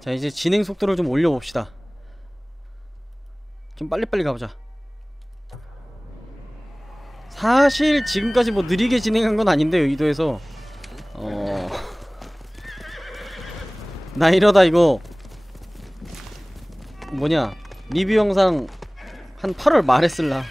자 이제 진행 속도를 좀 올려봅시다. 좀 빨리빨리 가보자. 사실 지금까지 뭐 느리게 진행한 건 아닌데 의도해서. 어... 나 이러다 이거 뭐냐 리뷰 영상 한 8월 말에 쓸라.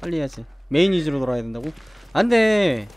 빨리 해야지. 메인 위주로 돌아야 된다고? 안돼.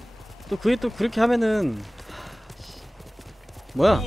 또 그게 또 그렇게 하면은 뭐야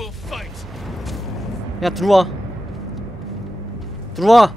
야 들어와. 들어와.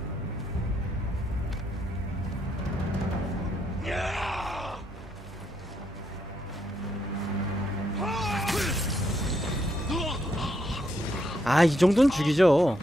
아이 정도는 죽이죠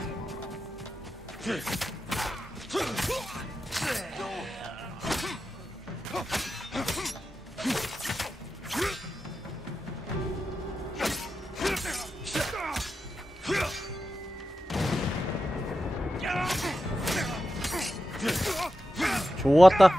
좋았다.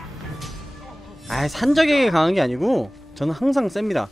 아 산적에게 강한 게 아니고 저는 항상 셉니다.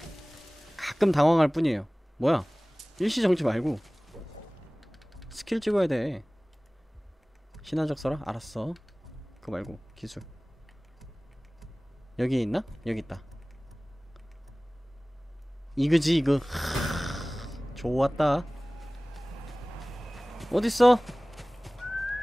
가끔 당황할 뿐이에요. 뭐야? 일시정지 말고. 스킬 찍어야 돼. 신화적 서라? 알았어. 그거 말고. 기술. 여기 있나? 여기 있다. 이거지 이거. 좋았다. 어딨어?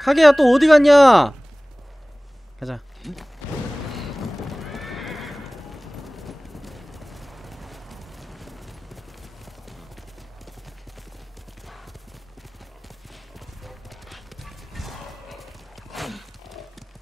카게야 또 어디 갔냐? 가자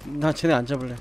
나 쟤네 안 잡을래.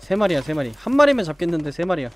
세 마리야 세 마리. 한 마리면 잡겠는데 세 마리야.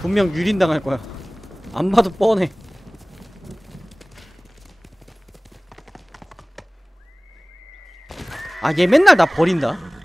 분명 유린 당할 거야. 안 봐도 뻔해. 아 얘 맨날 나 버린다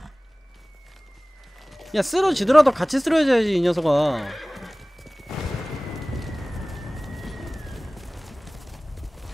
야 쓰러지더라도 같이 쓰러져야지 이 녀석아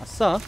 아싸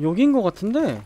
여긴 거 같은데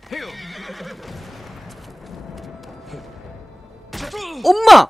엄마!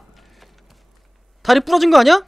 다리 부러진 거 아니야?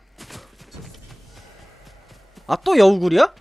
아 또 여우굴이야?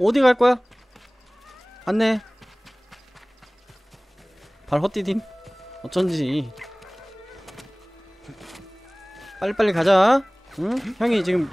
어디 갈 거야? 안내 발 헛디딘? 어쩐지. 빨리빨리 가자. 응? 형이 지금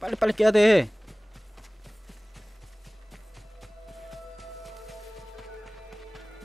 빨리빨리 깨야 돼.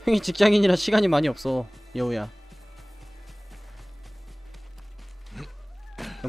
형이 직장인이라 시간이 많이 없어 여우야. 야,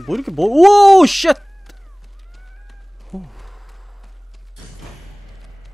뭐 이렇게 뭐 oh shit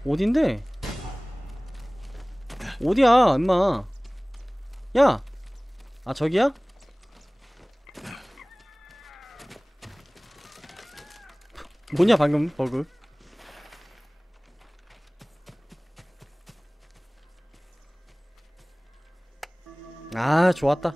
어딘데? 어디야 임마 야! 아 저기야? 뭐냐 방금 버그 아 좋았다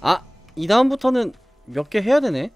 아! 이 다음부터는 몇 개 해야 되네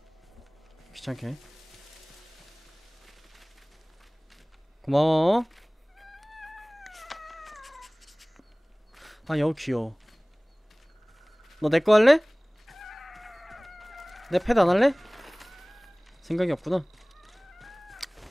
귀찮게 고마워. 아 여우 귀여워. 너 내 거 할래? 내 패드 안 할래? 생각이 없구나.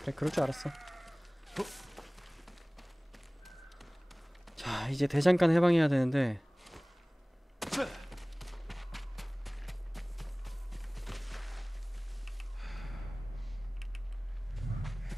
그래 그럴 줄 알았어. 자 이제 대장간 해방해야 되는데.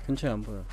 근처에 안 보여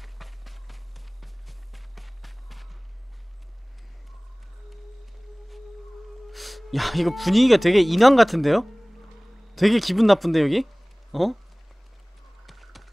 야 이거 분위기가 되게 인왕 같은데요? 되게 기분 나쁜데 여기? 어?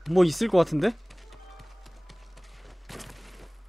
뭐 있을 것 같은데?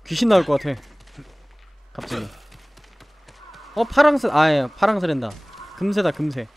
귀신 나올 것 같아 갑자기 어 파랑새 아예 파랑새랜다 금새다 금새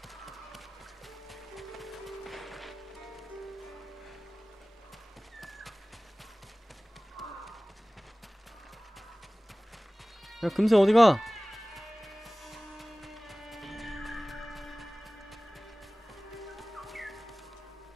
야 금새 어디가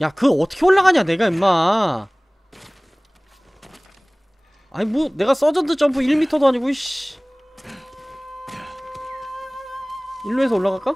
야 그거 어떻게 올라가냐 내가 임마. 아니 뭐 내가 서전드 점프 1m도 아니고 씨. 일로 해서 올라갈까?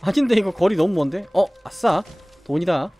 아닌데 이거 거리 너무 먼데? 어 아싸. 돈이다.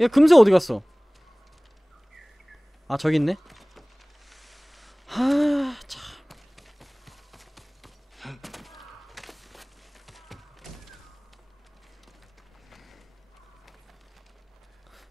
야 금세 어디 갔어? 아 저기 있네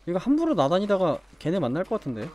이거 함부로 나다니다가 걔네 만날 것 같은데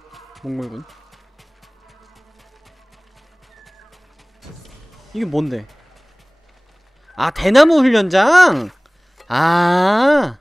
몽골군. 이게 뭔데? 아 대나무 훈련장? 아.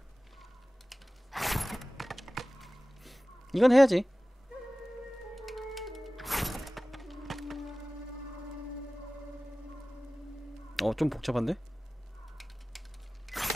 이건 해야지. 어 좀 복잡한데?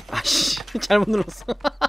아씨. 잘못 눌렀어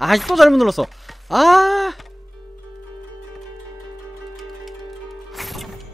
아, 또 잘못 눌렀어. 아.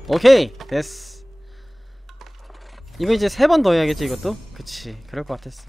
오케이, 됐어. 이거 이제 세 번 더 해야겠지, 이것도? 그치, 그럴 것 같았어.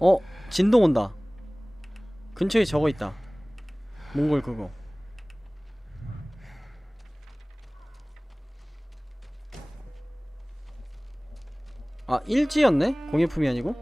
어, 진동 온다. 근처에 저거 있다. 몽골 그거. 아 일지였네? 공예품이 아니고?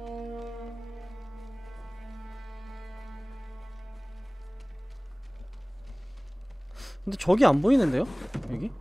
근데 저기 안 보이는데요? 여기?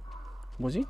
뭐지?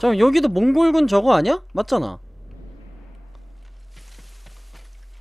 잠깐 여기도 몽골군 저거 아니야? 맞잖아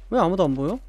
왜 아무도 안 보여?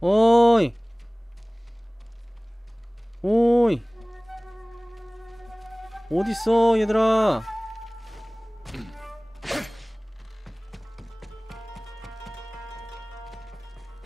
오이. 오이. 어딨어 얘들아?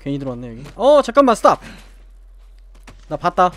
괜히 들어왔네 여기. 어 잠깐만 스탑! 나 봤다.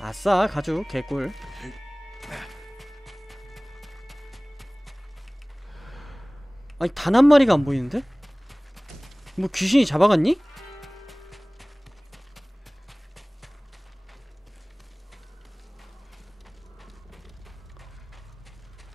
아싸 가죽 개꿀. 아니 단 한 마리가 안 보이는데? 뭐 귀신이 잡아갔니?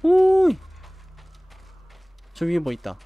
오이 저 위에 뭐 있다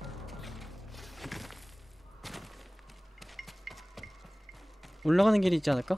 올라가는 길이 있지 않을까?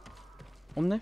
없네?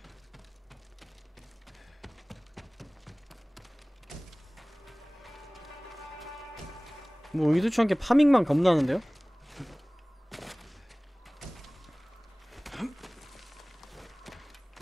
뭐 의도치 않게 파밍만 겁나는데요?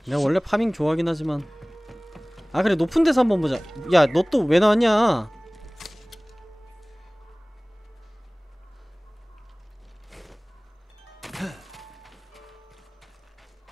내가 원래 파밍 좋아하긴 하지만 아 그래 높은 데서 한번 보자 야 너 또 왜 나왔냐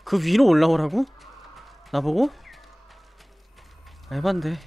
그 위로 올라오라고? 나보고? 에반데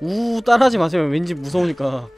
우 따라하지 마세요 왠지 무서우니까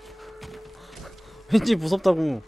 왠지 무섭다고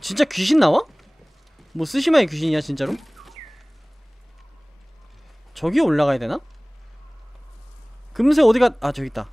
진짜 귀신 나와? 뭐 스시마의 귀신이야 진짜로? 저기 올라가야 되나? 금세 어디가 아 저기 있다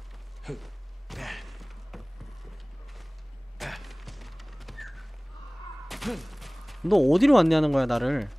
너 어디로 안내하는 거야 나를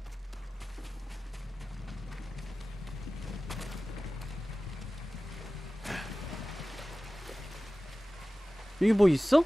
여기 뭐 있어?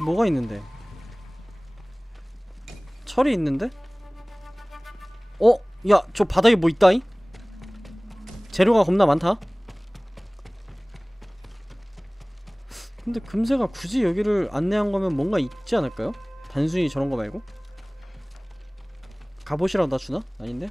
뭐가 있는데? 철이 있는데? 어? 야, 저 바닥에 뭐 있다잉? 재료가 겁나 많다. 근데 금세가 굳이 여기를 안내한 거면 뭔가 있지 않을까요? 단순히 저런 거 말고? 갑옷이라도 나 주나? 아닌데?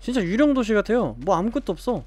진짜 유령 도시 같아요. 뭐 아무것도 없어.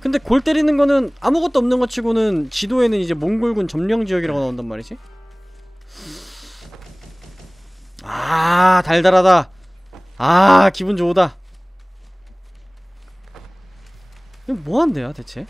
근데 골 때리는 거는 아무것도 없는 것 치고는 지도에는 이제 몽골군 점령 지역이라고 나온단 말이지. 아 달달하다. 아 기분 좋다. 이거 뭐한대요 대체?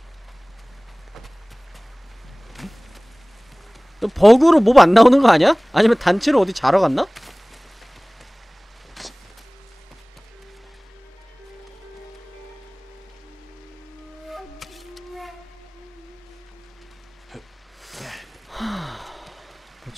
너 버그로 몹 안 나오는 거 아니야? 아니면 단체로 어디 자러 갔나?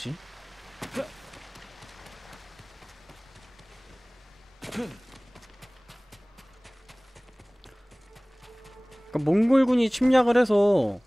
없지? 그러니까 몽골군이 침략을 해서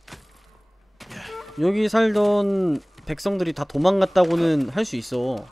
여기 살던 백성들이 다 도망갔다고는 할 수 있어.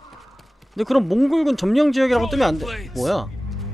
근데 그럼 몽골군 점령 지역이라고 뜨면 안돼. 뭐야?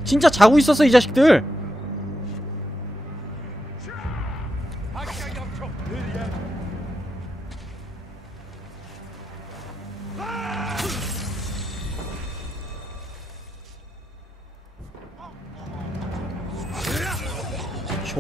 진짜 자고 있었어 이 자식들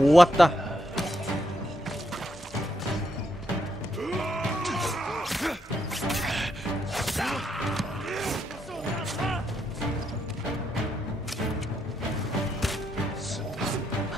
좋았다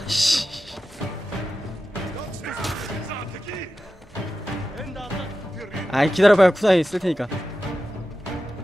씨. 아이 기다려봐요 쿠사이 쓸 테니까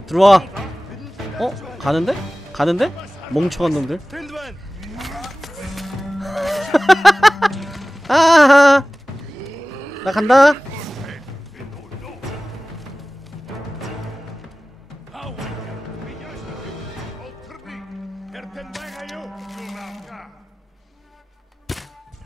들어와 어? 가는데? 가는데? 멍청한 놈들 아하. 나 간다.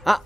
아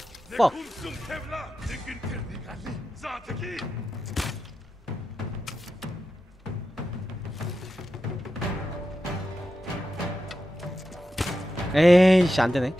에이씨 안되네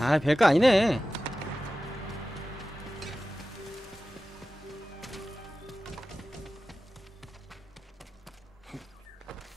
아 별거 아니네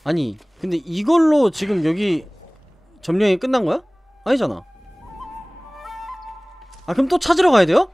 아니 근데 이걸로 지금 여기 점령이 끝난 거야? 아니잖아 아 그럼 또 찾으러 가야 돼요?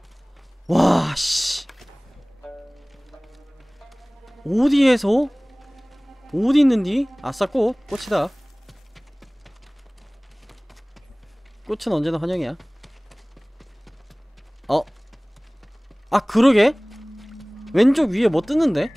와 씨. 어디에서? 어디 있는디? 아싸 꽃 꽃이다 꽃은 언제나 환영이야 어? 아 그러게? 왼쪽 위에 뭐 뜨는데?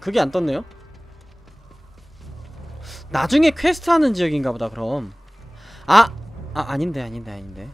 그게 안 떴네요 나중에 퀘스트 하는 지역인가 보다 그럼 아! 아 아닌데 아닌데 아닌데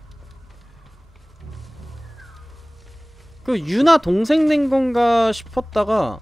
그 유나 동생 된 건가 싶었다가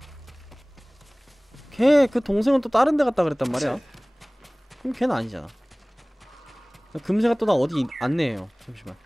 걔 그 동생은 또 다른 데 갔다 그랬단 말이야 그럼 걔는 아니잖아 금세가 또 나 어디 안내해요 잠시만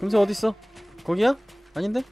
금세 어딨어? 거기야? 아닌데?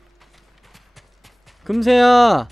금세야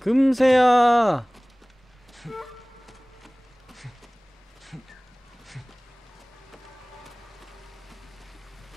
금세야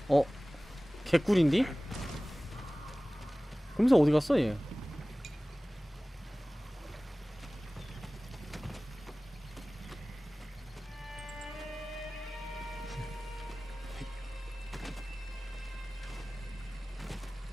어? 개꿀인디? 금세 어디 갔어 얘?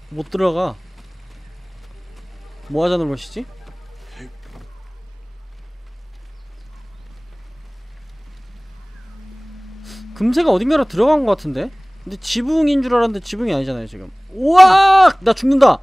못 들어가. 뭐 하자는 것이지? 금세가 어딘가로 들어간 것 같은데? 근데 지붕인 줄 알았는데 지붕이 아니잖아요 지금 우와! 나 죽는다!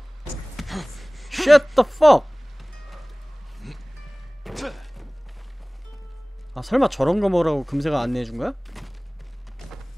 Shut the fuck! 아 설마 저런 거 먹으라고 금세가 안내해준 거야?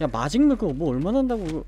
야 마징물 그거 뭐 얼마나 한다고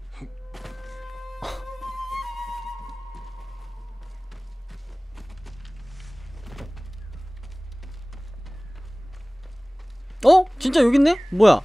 진짜 여기 있네? 뭐야?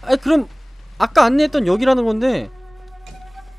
아 그럼 아까 안내했던 여기라는 건데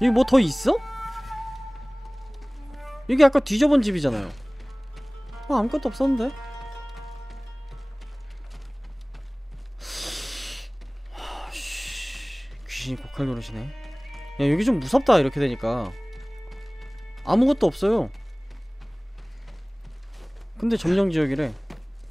여기 뭐 더 있어? 여기 아까 뒤져본 집이잖아요. 어 아무것도 없었는데? 귀신이 고칼 노릇이네. 야 여기 좀 무섭다 이렇게 되니까. 아무것도 없어요. 근데 점령 지역이래.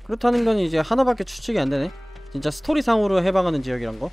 그렇다는 건 이제 하나밖에 추측이 안 되네 진짜 스토리상으로 해방하는 지역이란 거?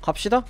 갑시다.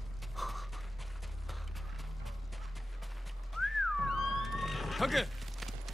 가게.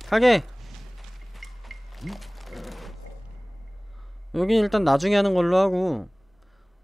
가게. 여긴 일단 나중에 하는 걸로 하고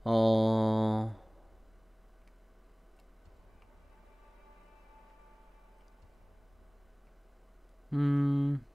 어... 음...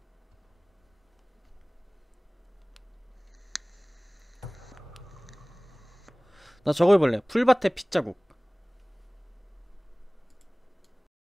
나 저거 해볼래. 풀밭에 핏자국